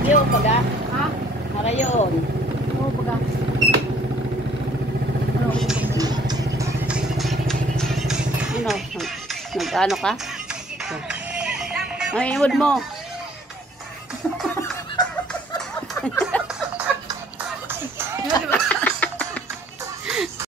Marayo, baga. Ha? Marayon. Oo, oh, baga. Ano? ano? Nag-ano ka? Ay, iwan mo. Ano ba?